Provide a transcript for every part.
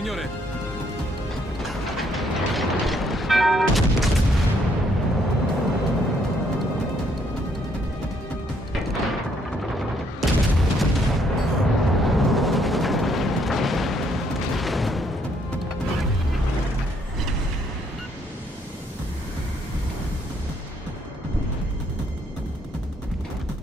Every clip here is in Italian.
Signore.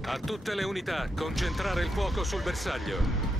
A tutte le unità, concentrare il fuoco sul bersaglio.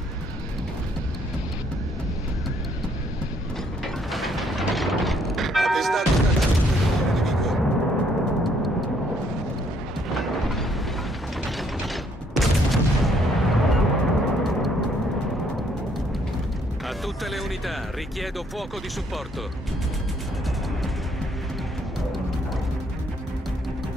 Unità, richiedo fuoco di supporto.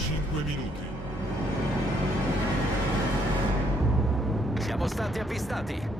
5 minuti. Siamo stati avvistati.